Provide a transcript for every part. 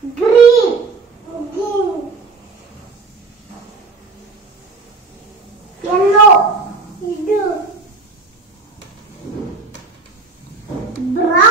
green, green, yellow, blue, brown,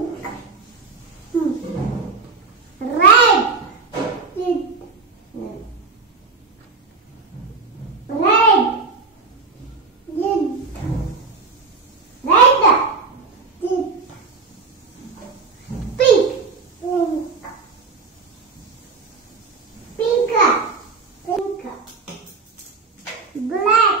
black,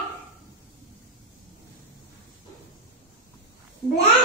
black.